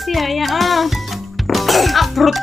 rahasia ya, ya ah. ah Abrut